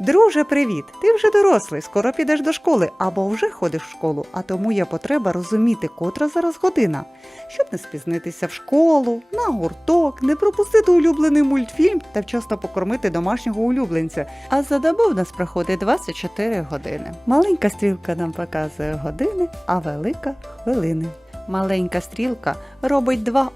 Друже, привіт! Ти вже дорослий, скоро підеш до школи або вже ходиш в школу, а тому є потреба розуміти, котра зараз година, щоб не спізнитися в школу, на гурток, не пропустити улюблений мультфільм та вчасно покормити домашнього улюбленця. А за добу в нас проходить 24 години. Маленька стрілка нам показує години, а велика хвилини. Маленька стрілка робить два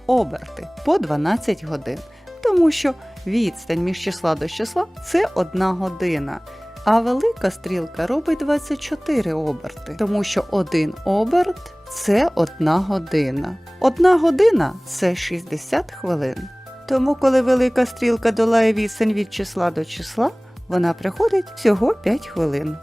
оберти по 12 годин, тому що відстань між числа до числа це одна година. А велика стрілка робить 24 оберти, тому що один оберт це одна година. Одна година це 60 хвилин. Тому, коли велика стрілка долає відстань від числа до числа, вона приходить всього 5 хвилин.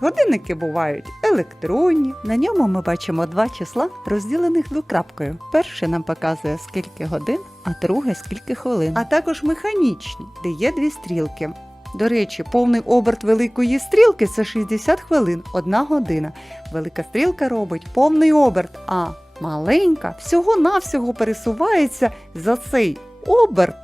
Годинники бувають електронні. На ньому ми бачимо два числа, розділених двокрапкою. Перше нам показує скільки годин, а друге скільки хвилин. А також механічні, де є дві стрілки. До речі, повний оберт великої стрілки це 60 хвилин, одна година. Велика стрілка робить повний оберт, а маленька всього-навсього пересувається за цей оберт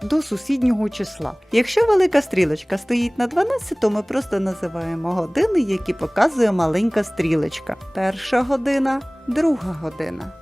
до сусіднього числа. Якщо велика стрілочка стоїть на 12, то ми просто називаємо години, які показує маленька стрілочка. Перша година, друга година,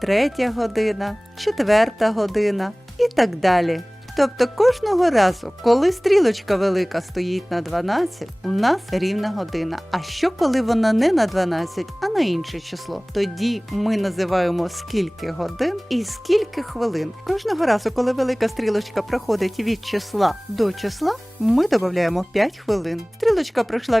третя година, четверта година і так далі. Тобто кожного разу, коли стрілочка велика стоїть на 12, у нас рівна година. А що коли вона не на 12, а на інше число? Тоді ми називаємо скільки годин і скільки хвилин. Кожного разу, коли велика стрілочка проходить від числа до числа, ми додаємо 5 хвилин. Стрілочка пройшла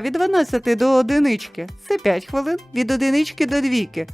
від 12 до одинички. Це 5 хвилин, від одинички до двійки.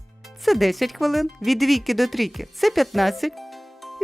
Це 10 хвилин, від двійки до трійки. Це 15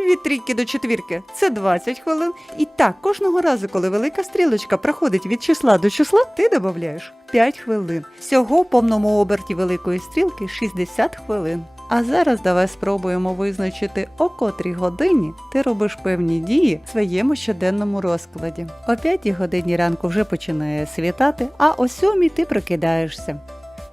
від трійки до четвірки це 20 хвилин. І так, кожного разу, коли велика стрілочка проходить від числа до числа, ти додаєш 5 хвилин. Всього в повному оберті великої стрілки 60 хвилин. А зараз давай спробуємо визначити, о котрій годині ти робиш певні дії в своєму щоденному розкладі. О 5 годині ранку вже починає світати, а о 7 ти прокидаєшся.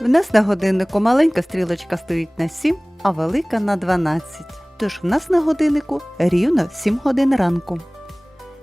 В нас на годиннику маленька стрілочка стоїть на 7, а велика на 12. Тож в нас на годиннику рівно 7 годин ранку.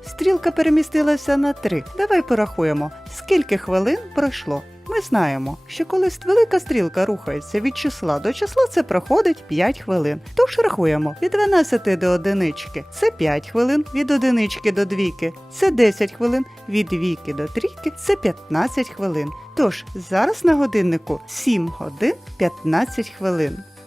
Стрілка перемістилася на 3. Давай порахуємо, скільки хвилин пройшло. Ми знаємо, що коли велика стрілка рухається від числа до числа, це проходить 5 хвилин. Тож рахуємо від 12 до одинички це 5 хвилин, від одинички до двійки це 10 хвилин, від двійки до трійки це 15 хвилин. Тож зараз на годиннику 7 годин 15 хвилин.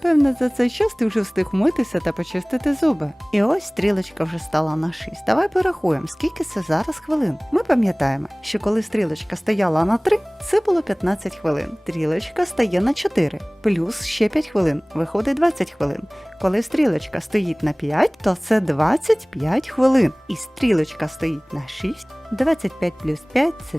Певно, за цей час ти вже встиг митися та почистити зуби. І ось стрілочка вже стала на 6. Давай порахуємо, скільки це зараз хвилин. Ми пам'ятаємо, що коли стрілочка стояла на 3, це було 15 хвилин. Стрілочка стає на 4, плюс ще 5 хвилин, виходить 20 хвилин. Коли стрілочка стоїть на 5, то це 25 хвилин. І стрілочка стоїть на 6, 25 плюс 5 це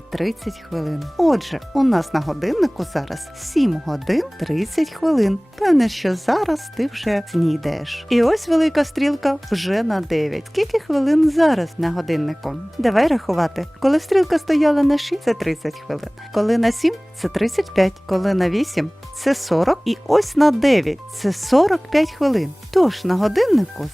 30 хвилин. Отже, у нас на годиннику зараз 7 годин 30 хвилин. Певне, що зараз ти вже снідаєш. І ось велика стрілка вже на 9. Скільки хвилин зараз на годиннику? Давай рахувати. Коли стрілка стояла на 6, це 30 хвилин. Коли на 7 це 35, коли на 8 це 40, і ось на 9 це 45 хвилин. Тож на годиннику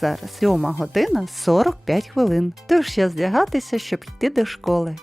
зараз 7 година 45 хвилин. Тож час здягатися, щоб йти до школи.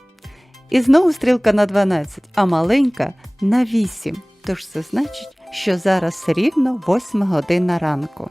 І знову стрілка на 12, а маленька на 8. Тож це значить, що зараз рівно 8 година ранку.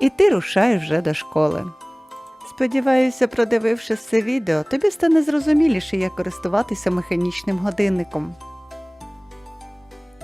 І ти рушаєш вже до школи. Сподіваюся, продивившись це відео, тобі стане зрозуміліше, як користуватися механічним годинником.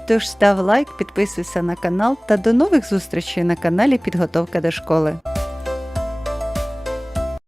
Тож став лайк, підписуйся на канал та до нових зустрічей на каналі Підготовка до школи.